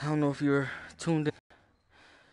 I don't know if you were tuned in.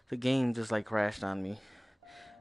The game just like crashed on me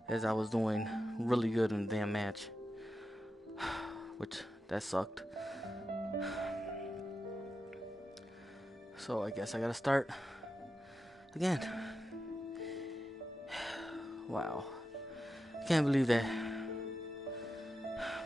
as I was doing really good in the damn match. Which that sucked. So I guess I gotta start again. Wow. I Can't believe that.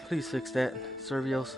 Please fix that, Survios.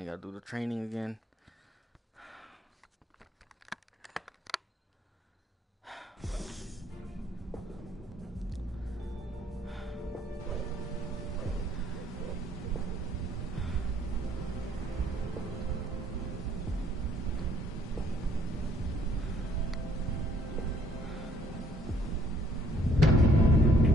I gotta do the training again.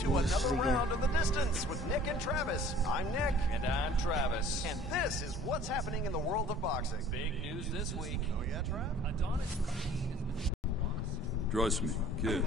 Fans! Man, I'm Welcome gonna to another again. round of the distance with Nick and Travis. I'm Nick, And I'm Travis. and this is what's happening in the world of boxing. Big news this week. Oh yeah, Trav? Adonis Trust me, kid.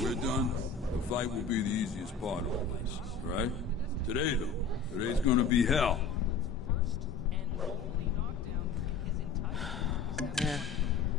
We're done. The fight will be the easiest part of all this, right? Today, though, today's gonna be hell. Man.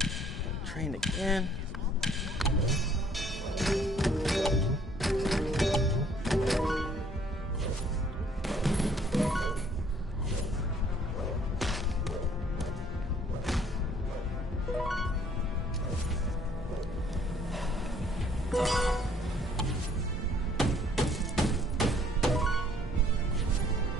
Train again.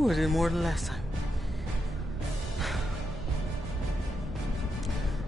Ooh, I did more than last time.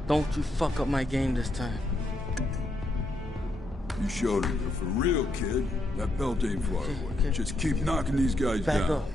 Don't you fuck up my game this time. You showed it. You're for real, kid. That belt ain't far away. okay. Just keep knocking these guys Back down. up.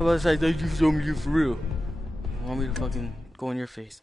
How about I say, you show me you for real? You want me to fucking go in your face?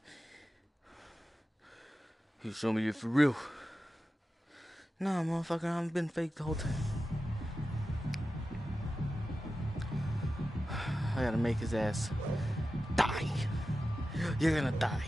You show me you for real. Nah, motherfucker, I've been fake the whole time. I gotta make his ass die. You're gonna die.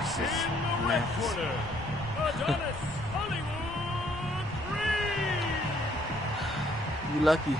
Versus In the red corner, Adonis Hollywood Creed. You lucky.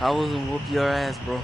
I wasn't whoop your ass, bro.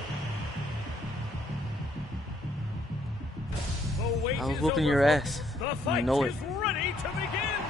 I was whooping your ass. You know it. ready to begin.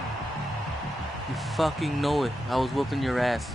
You fucking know it. I was whooping your ass.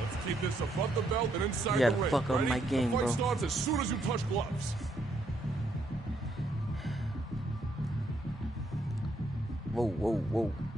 Let's keep this above the belt and inside You gotta the ring. fuck up my game, bro. starts as soon as you touch gloves. Whoa, whoa, whoa.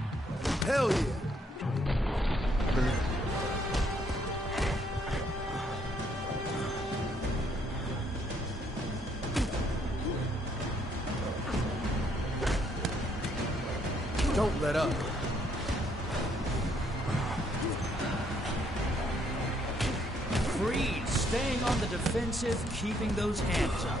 offensive, keeping those hands up.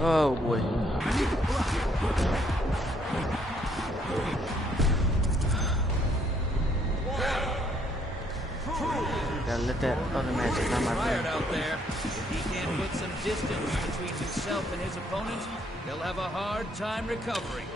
Oh boy. Gotta let that other match come out Fired there. out there. If he can't put some distance between himself and his opponent, he'll have a hard time recovering.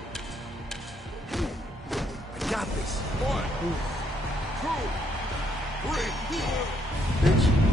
I got this. One, two, three. Bitch.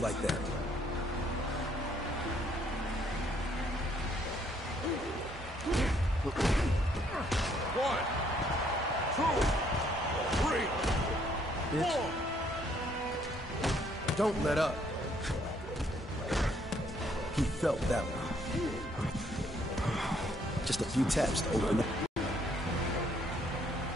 Like that. One, two, three, Bitch. four. Don't let up. He felt that one. Just a few taps to open up.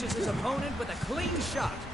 Catches his opponent with a clean shot.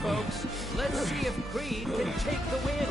Folks. Let's see if Creed can take the win.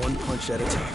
One punch at a time.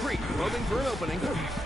Creed probing for an opening.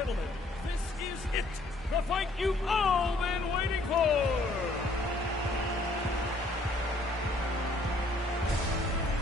Gentlemen, this is it. The fight you've all been waiting for.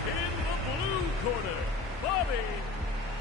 In the blue corner, Bobby,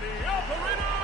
the operator,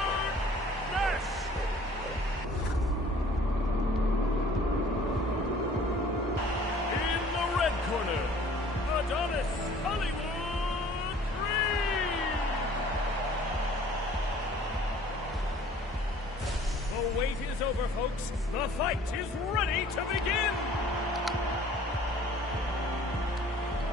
is ready to begin.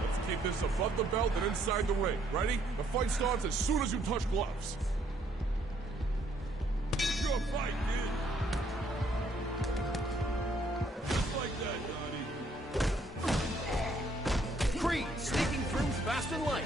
Let's keep this above the belt and inside the ring. Ready? The fight starts as soon as you touch gloves. Your fight, kid. Just like that, Donnie. Creed sneaking through fast and light.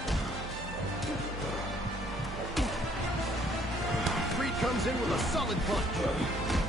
Creed comes in with a solid punch.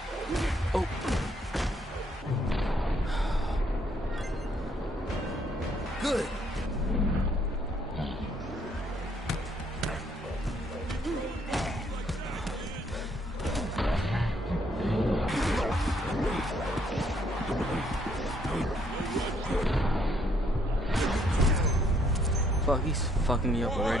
Me up already,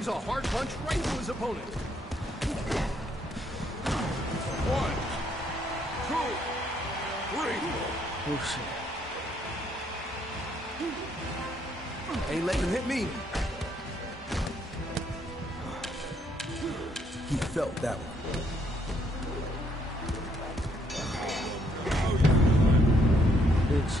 Bitch.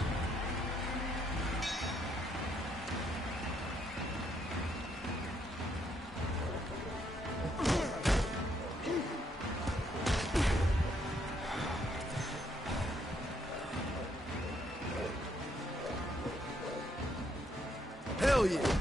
Hell yeah.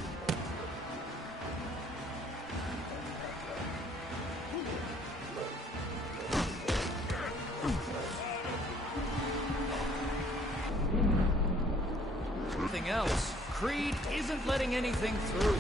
Else. Creed isn't letting anything through.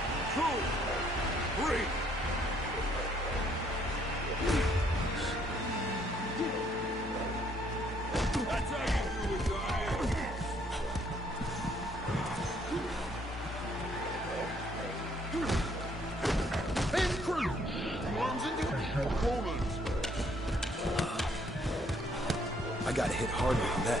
I gotta hit harder than that.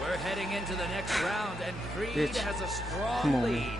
We're heading into the next round, and Creed Bitch. has a strong Come on. lead.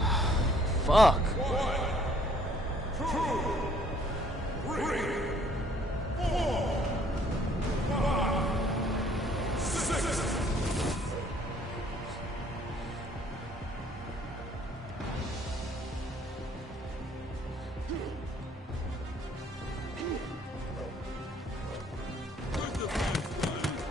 Fuck.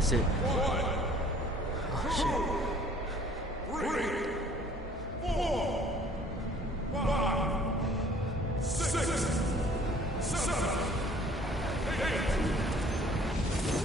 That's it. Oh,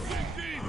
Dig deep.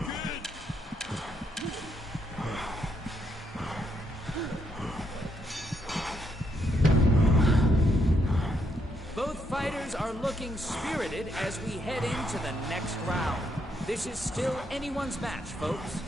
Both fighters are looking spirited as we head into the next round. This is still anyone's match, folks.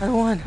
I won.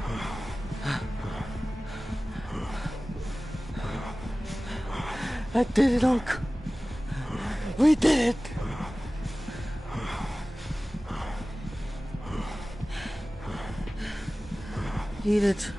I did it, Uncle. We did it. Eat it.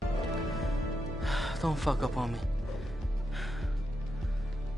Don't fuck up on me.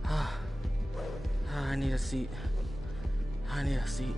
Ah, I need a seat. I need a seat.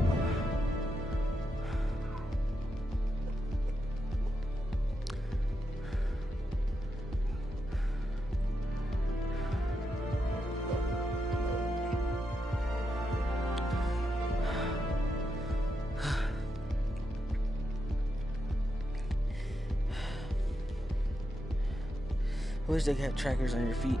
Wish they could have trackers on your feet.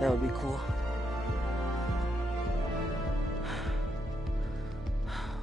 That would be cool.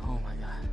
Oh my god.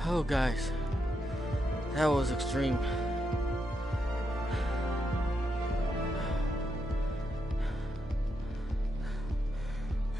Oh, guys. That was extreme.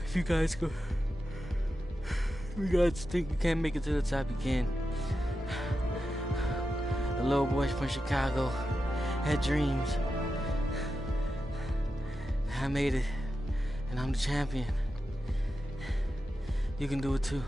If you guys go. If you guys think you can't make it to the top, you can. Little boy from Chicago had dreams. I made it, and I'm the champion. You can do it too.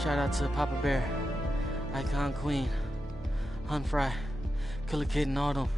Shout out to Papa Bear, Icon Queen, Hunt Fry, Killer Kid, and all.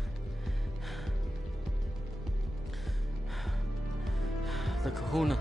The Kahuna,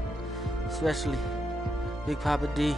especially Big Papa D.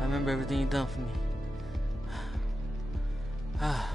I remember everything you done for me. Ah.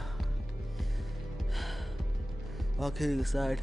All kidding aside,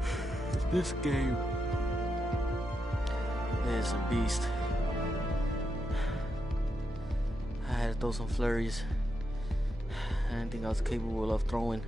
this game is a beast. I had to throw some flurries. I didn't think I was capable of throwing.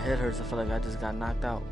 Head hurts. I feel like I just got knocked out.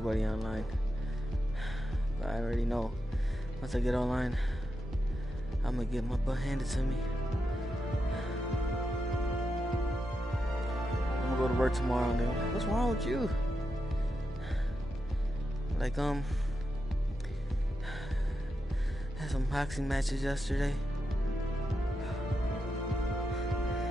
Anybody online. But I already know. Once I get online, I'm gonna get my butt handed to me. I'm gonna go to work tomorrow and like, what's wrong with you? Like, um, had some boxing matches yesterday.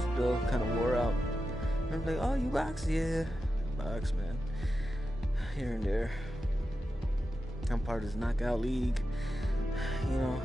Still kind of wore out. I'm like, oh, you box? Yeah, box, man. Here and there. I'm part of this knockout league. You know,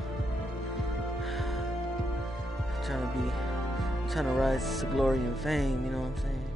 trying to be, trying to rise to glory and fame. You know what I'm saying?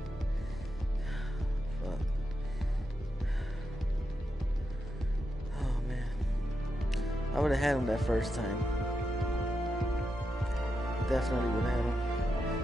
Oh man, I would have had him that first time. Definitely would have had him,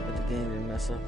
but the game didn't mess up.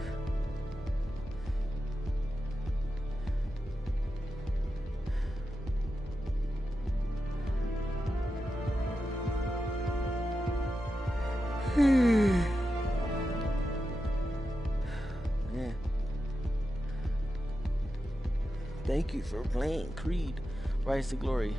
For playing Creed Rise to Glory.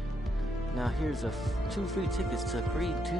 Now here's a f- two free tickets to Creed 2.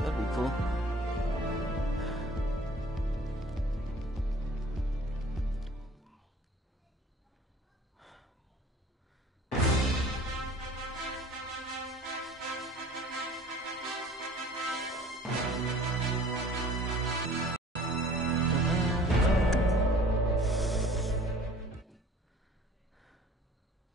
That'd be cool.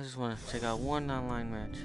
I just want to check out one online match.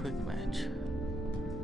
Quick match.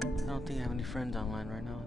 I don't think I have any friends online right now.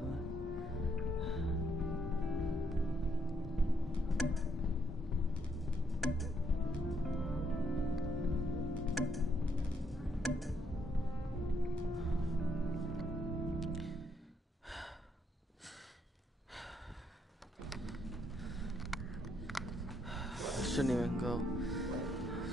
Shouldn't even go. I'm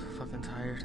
so fucking tired.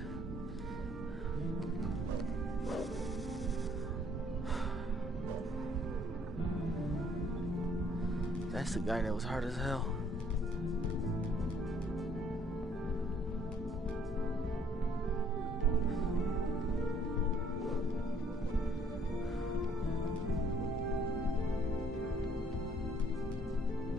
That's the guy that was hard as hell.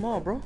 Small, bro.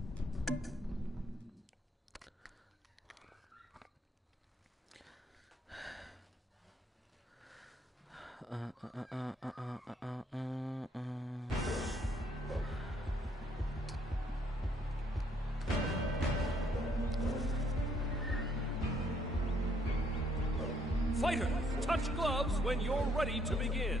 Fighter, touch gloves when you're ready to begin.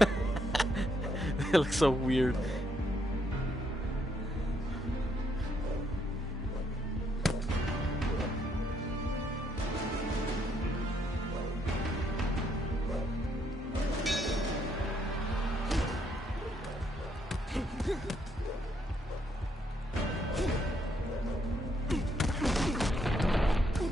It looks so weird.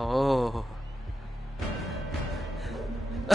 Oh.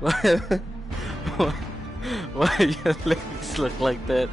Why, why, why your legs look like that?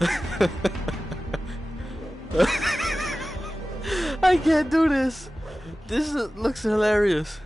I can't do this. This looks hilarious.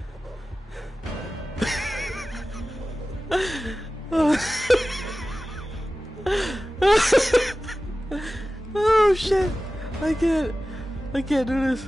I can't do this.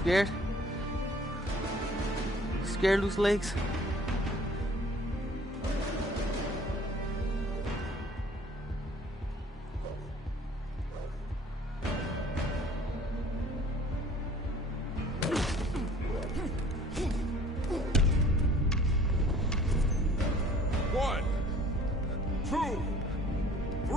Scared? Scared, loose legs?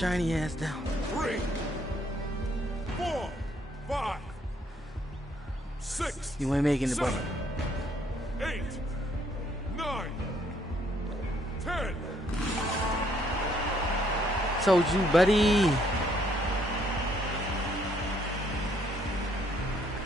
Shiny ass down. three, four, five, six. You ain't making it, buddy. nine, ten. Told you, buddy.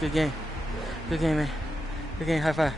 Good game. Good game, man. Good game. High five.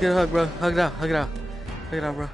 Get a hug, bro. Hug it out. Hug it out. Hug at that, bro.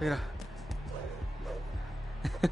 Look at that.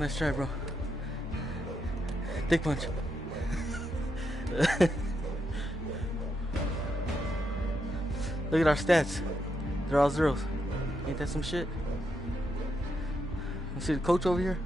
nice try, bro. Dick punch. Look at our stats. They're all zeros. Ain't that some shit? You see the coach over here?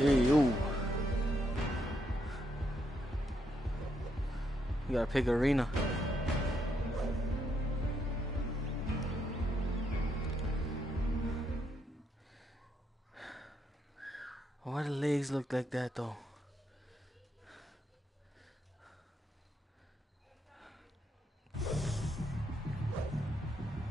You gotta pick arena. Why the legs look like that though?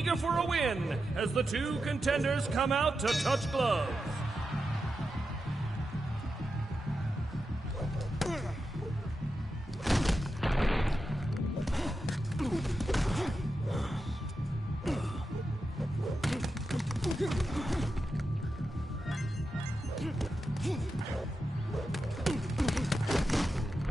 Eager for a win as the two contenders come out to touch gloves.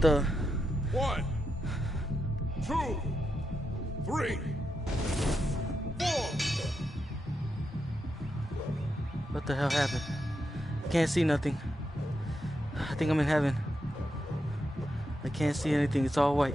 What the? One, two, three, four. What the hell happened? I can't see nothing. I think I'm in heaven. I can't see anything. It's all white.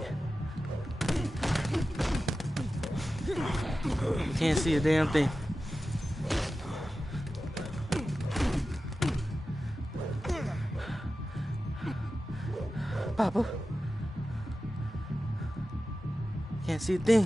I can't see a damn thing. Papa. Can't see a thing.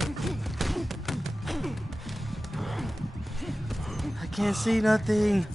I can't see nothing.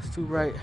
It's too bright.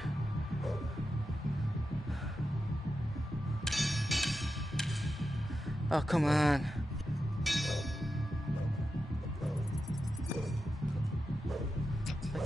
Oh, come on.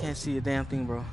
Can't see a damn thing, bro.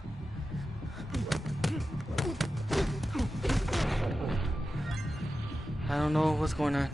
I don't know what's going on.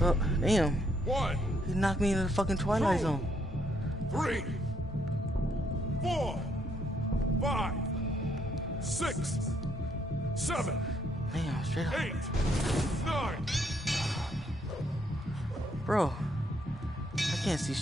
Oh, damn. One, He knocked me into the fucking Twilight Zone. three,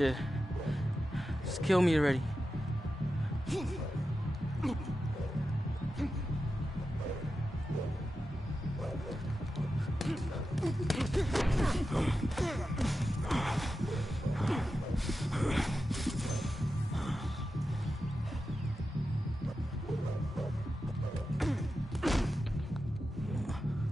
shit. Uh, just kill me already.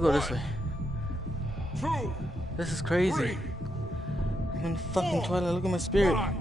Gonna go this way. Two, This is crazy. three, I'm in the fucking Twilight. Look at my spirit. five,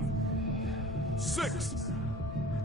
six,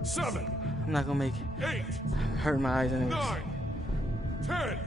seven, I'm not gonna make it. eight, I'm hurting my eyes anyways. nine, ten.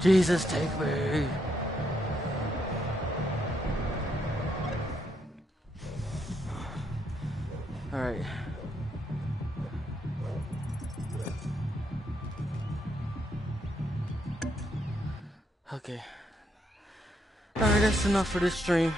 Jesus, take me. Enough for this stream.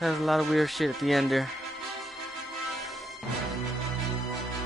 There's a lot of weird shit at the end there.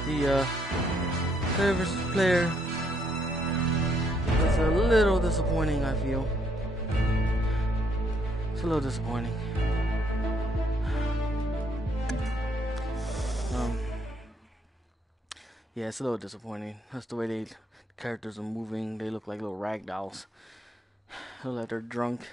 The uh, player versus player it's a little disappointing, I feel. It's a little disappointing. Um, yeah, it's a little disappointing. That's the way they the characters are moving. They look like little rag dolls. Look like they're drunk.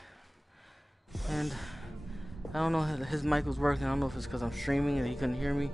And I don't know if his mic was working. I don't know if it's because I'm streaming and he couldn't hear me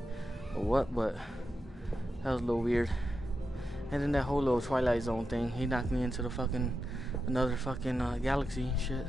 or what, but that was a little weird. And then that whole little Twilight Zone thing, he knocked me into the fucking another fucking uh, galaxy shit.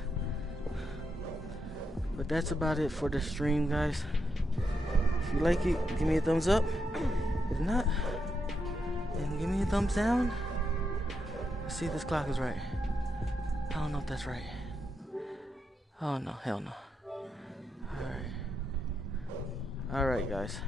But that's about it for the stream, guys. If you like it, give me a thumbs up. If not, then give me a thumbs down. Let's see if this clock is right. I don't know if that's right. Oh no, hell no. Alright. Alright, guys.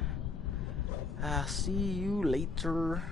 I'll see you later.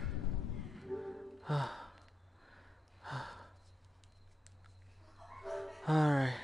Alright.